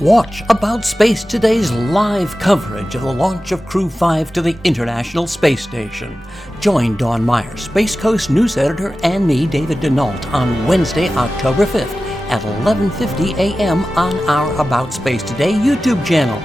Watch About Space Today's live coverage of the launch of Crew 5 to the International Space Station. Join Don Meyer, Space Coast news editor, and me, David Denault, on Wednesday, October 5th at 11:50 a.m. on our About Space Today YouTube channel.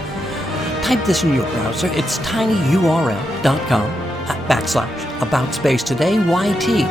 Type this in your browser. It's tinyurl.com uh, backslash About Space Today YT.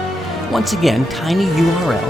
Once again, tinyurl.com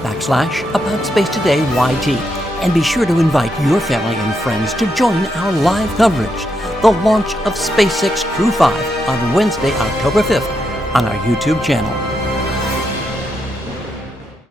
backslash About Space Today YT and be sure to invite your family and friends to join our live coverage, the launch of SpaceX Crew 5 on Wednesday, October 5th on our YouTube channel.